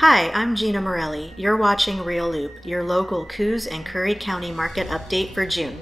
Hi, I'm Gina Morelli. You're watching Real Loop, your local Coos and Curry County market update for June.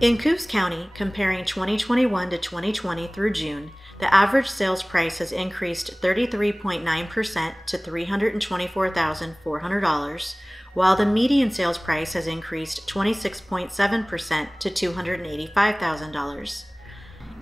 In Coos County, comparing 2021 to 2020 through June, the average sales price has increased 33.9% to $324,400, while the median sales price has increased 26.7% to $285,000.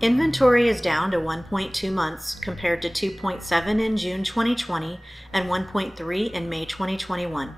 Inventory is down to 1.2 months compared to 2.7 in June 2020 and 1.3 in May 2021.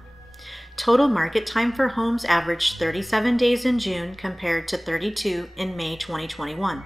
Total market time for homes averaged 37 days in June compared to 32 in May 2021.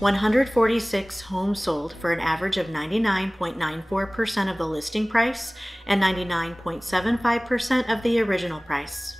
146 homes sold for an average of 99.94% of the listing price and 99.75% of the original price.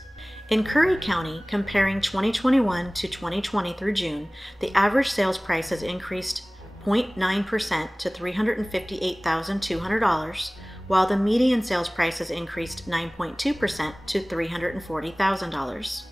In Curry County, comparing 2021 to 2020 through June, the average sales price has increased 0.9% to $358,200, while the median sales price has increased 9.2% to $340,000.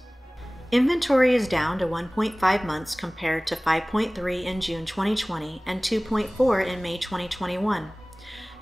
Inventory is down to 1.5 months compared to 5.3 in June 2020 and 2.4 in May 2021.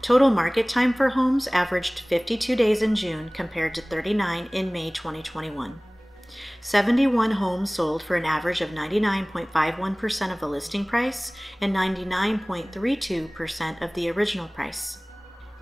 Total market time for homes averaged 52 days in June compared to 39 in May 2021. 71 homes sold for an average of 99.51% of the listing price and 99.32% of the original price.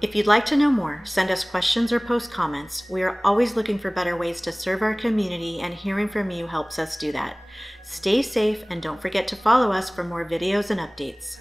If you'd like to know more, send us questions or post comments. We are always looking for better ways to serve our community, and hearing from you helps us do that. Stay safe and don't forget to follow us for more videos and updates.